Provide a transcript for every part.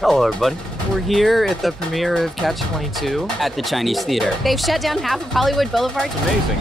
Hello, everybody. We're here at the premiere of Catch 22 at the Chinese Theater. They've shut down half of Hollywood Boulevard. Amazing.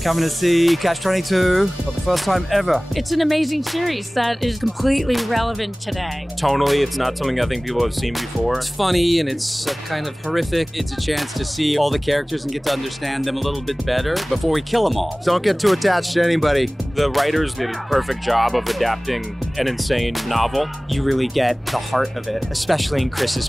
Coming to see Catch 22 for the first time ever. It's an amazing series that is completely relevant today. Tonally, it's not something I think people have seen before. It's funny and it's uh, kind of horrific. It's a chance to see all the characters and get to understand them a little bit better before we kill them all. Don't get too attached to anybody. The writers did a perfect job of adapting an insane novel. You really get the heart of it, especially in Chris's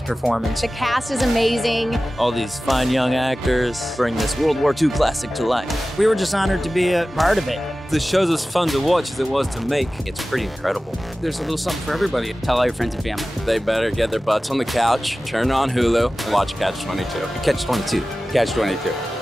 performance. The cast is amazing. All these fine young actors bring this World War II classic to life. We were just honored to be a part of it. The show's as fun to watch as it was to make. It's pretty incredible. There's a little something for everybody. Tell all your friends and family. They better get their butts on the couch, turn on Hulu, and watch Catch 22. Catch 22. Catch 22.